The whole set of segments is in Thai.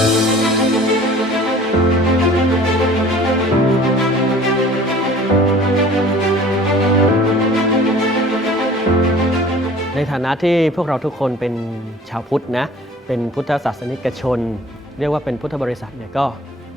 ในฐานะที่พวกเราทุกคนเป็นชาวพุทธนะ เป็นพุทธศาสนิกชน เรียกว่าเป็นพุทธบริษัทเนี่ยก็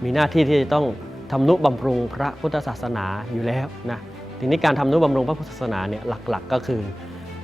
มีหน้าที่ที่จะต้องทำนุบำรุงพระพุทธศาสนาอยู่แล้วนะ ทีนี้การทำนุบำรุงพระพุทธศาสนาเนี่ยหลักๆ ก็คือ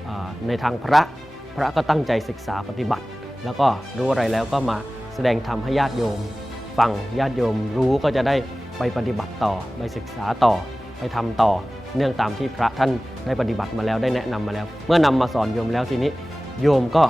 อในทางพระพระก็ตั้งใจศึกษาปฏิบัติ แล้วก็รู้อะไรแล้วก็มา สดงธรรมให้ญาติโยม ฟังญาติโยมรู้ก็จะได้ไปปฏิบัติต่อไปศึกษาต่อไปทำต่อ เนื่องตามที่พระท่านได้ปฏิบัติมาแล้วได้แนะนำมาแล้ว เมื่อนำมาสอนโยมแล้วทีนี้ โยมก็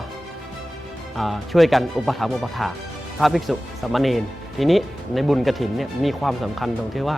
ช่วยกันอุปถัมภ์อุปถาพระภิกษุสามเณรทีนี้ในบุญกระถินเนี่ยมีความสำคัญตรงที่ว่า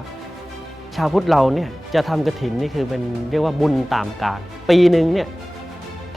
ชาวพุทธเราเนี่ยจะทำกระถินนี่คือเป็นเรียกว่าบุญตามการ ปีหนึ่งเนี่ย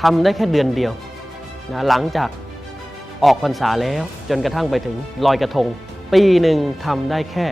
ทำได้แค่เดือนเดียวนะหลังจาก ออกพรรษาแล้วจนกระทั่งไปถึงลอยกระทง ปีหนึ่งทำได้แค่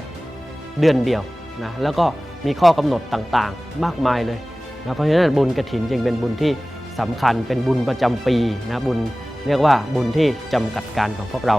เดือนเดียวนะแล้วก็มีข้อกำหนดต่างๆ มากมายเลยนะเพราะฉะนั้นบุญกระถินจึงเป็นบุญที่สำคัญเป็นบุญประจำปีนะบุญเรียกว่าบุญที่จำกัดการของพวกเรา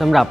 สำหรับ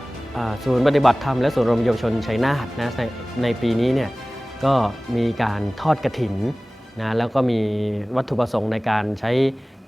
ศูนย์ปฏิบัติธรรมและศูนย์รมเยาวชนชัยนาทนะในในปีนี้เนี่ยก็มีการทอดกระถิน นะแล้วก็มีวัตถุประสงค์ในการใช้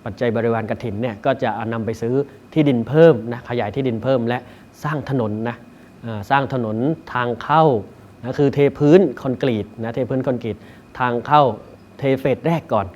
ปัจจัยบริวารกระถินเนี่ยก็จะนำไปซื้อที่ดินเพิ่มนะขยายที่ดินเพิ่มและสร้างถนนนะสร้างถนนทางเข้านะคือเทพื้นคอนกรีตนะเทพื้นคอนกรีตทางเข้าเทเฟสแรกก่อน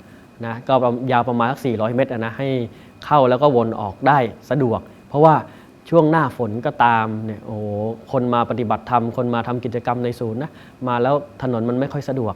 นะก็ยาวประมาณสัก400 เมตรนะให้เข้าแล้วก็วนออกได้สะดวก เพราะว่าช่วงหน้าฝนก็ตามเนี่ยโอ้คนมาปฏิบัติธรรมคนมาทำกิจกรรมในศูนย์นะมาแล้วถนนมันไม่ค่อยสะดวก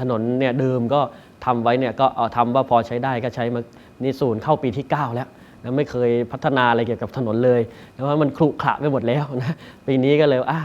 ถนนเนี่ยเดิมก็ทำไว้เนี่ยก็เอาทำว่าพอใช้ได้ก็ใช้มานี่ศูนย์เข้าปีที่ 9 แล้วแล้วไม่เคยพัฒนาอะไรเกี่ยวกับถนนเลยแล้วว่ามันขรุขระไปหมดแล้วนะปีนี้ก็เลยอะ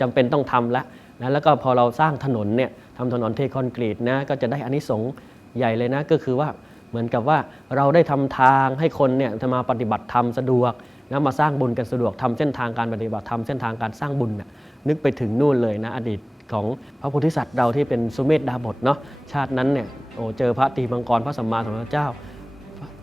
จำเป็นต้องทำแล้วนะแล้วก็พอเราสร้างถนนเนี่ยทำถนนเทคอนกรีตนะก็จะได้อานิสงส์ใหญ่เลยนะก็คือว่าเหมือนกับว่าเราได้ทำทางให้คนเนี่ยจะมาปฏิบัติธรรมสะดวกนะมาสร้างบุญกันสะดวกทำเส้นทางการปฏิบัติธรรมเส้นทางการสร้างบุญนะนึกไปถึงนู่นเลยนะอดีต ของพระโพธิสัตว์เราที่เป็นสุเมธดาบทเนาะชาตินั้นเนี่ยโอ้เจอพระตีมังกรพระสัมมาสัมพุทธเจ้า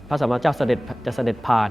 พระสัมมาเจ้าเสด็จจะเสด็จผ่าน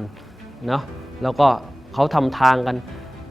เนาะแล้วก็เขาทำทางกัน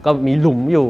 ก็มีหลุมอยู่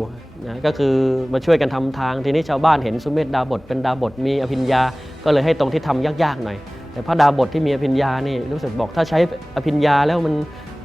นะก็คือมาช่วยกันทำทางทีนี้ชาวบ้านเห็นสุเมธดาบทเป็นดาบทมีอภิญญา ก็เลยให้ตรงที่ทำยากๆหน่อย แต่พระดาบทที่มีอภิญญานี่รู้สึกบอกถ้าใช้อภิญญาแล้วมัน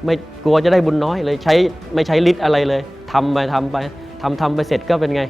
ไม่กลัวจะได้บุญน้อยเลยใช้ไม่ใช้ฤทธิ์อะไรเลยทำไปทำไปทำทำไปเสร็จก็เป็นไง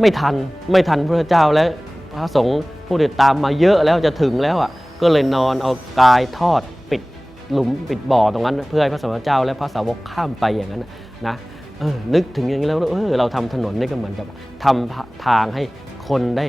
ไม่ทันไม่ทันพระเจ้าและพระสงฆ์ผู้ติดตามมาเยอะแล้วจะถึงแล้วอะก็เลยนอนเอากายทอดปิดหลุมปิดบ่อตรงนั้น เพื่อให้พระสมมาเจ้าและพระสาวกข้ามไปอย่างนั้นนะนะเออนึกถึงอย่างนี้แล้วเออเราทำถนนนี่ก็เหมือนกับทำทางให้คนได้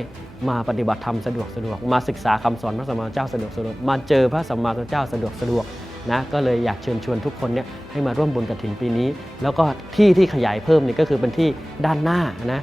มาปฏิบัติธรรมสะดวกสะดวกมาศึกษาคำสอนพระสัมมาเจ้าสะดวกสะดวกมาเจอพระสัมมาเจ้าสะดวกสะดวกนะก็เลยอยากเชิญชวนทุกคนเนี่ยให้มาร่วมบุญกฐินปีนี้ แล้วก็ที่ที่ขยายเพิ่มนี่ก็คือเป็นที่ด้านหน้านะ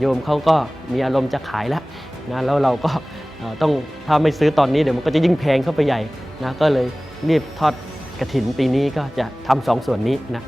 โยมเขาก็มีอารมณ์จะขายแล้วนะแล้วเราก็ต้องถ้าไม่ซื้อตอนนี้เดี๋ยวมันก็จะยิ่งแพงเข้าไปใหญ่นะก็เลยรีบทอดกระถินปีนี้ก็จะทำสองส่วนนี้นะ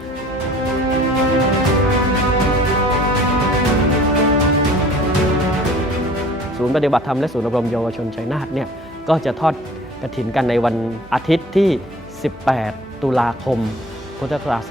ศูนย์ปฏิบัติธรรมและศูนย์อบรมเยาวชนชัยนาทเนี่ยก็จะทอดกระถินกันในวันอาทิตย์ที่ 18 ตุลาคม พุทธศักราช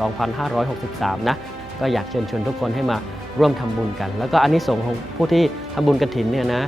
2563 นะ ก็อยากเชิญชวนทุกคนให้มา ร่วมทำบุญกัน แล้วก็อานิสงส์ของผู้ที่ทำบุญกระถินเนี่ยนะ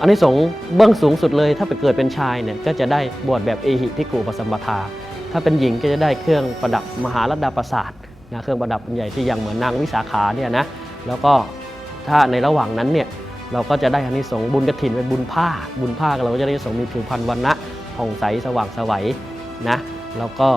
อานิสงส์เบื้องสูงสุดเลย ถ้าไปเกิดเป็นชายเนี่ยก็จะได้บวชแบบเอหิพิกูปสัมปทา ถ้าเป็นหญิงก็จะได้เครื่องประดับมหาลัดาประสาทนะเครื่องประดับใหญ่ที่อย่างเหมือนนางวิสาขาเนี่ยนะแล้วก็ถ้าในระหว่างนั้นเนี่ยเราก็จะได้อานิสงส์บุญกระถินเป็นบุญผ้า บุญผ้าเราก็จะได้อานิสงมีผิวพรรณวันนะผ่องใสสว่างสวัยนะแล้วก็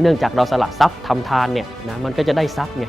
เนื่องจากเราสละทรัพย์ทำทานเนี่ยนะมันก็จะได้ทรัพย์ไง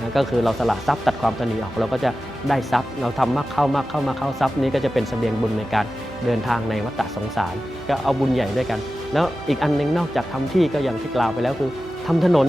นะก็คือเราสละทรัพย์ตัดความตนีออกเราก็จะได้ทรัพย์ เราทำมากเข้ามากเข้ามาเข้าทรัพย์นี้ก็จะเป็นเสบียงบุญในการเดินทางในวัฏสงสาร ก็เอาบุญใหญ่ด้วยกัน แล้วอีกอันหนึงนอกจากทำที่ก็อย่างที่กล่าวไปแล้วคือทำถนน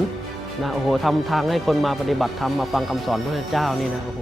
นะโอ้โหทำทางให้คนมาปฏิบัติธรรมมาฟังคำสอนพระเจ้านี่นะโอ้โห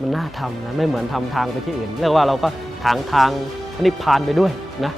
มันน่าทำนะไม่เหมือนทำทางไปที่อื่น เรียกว่าเราก็ถางทางพระนิพพานไปด้วยนะ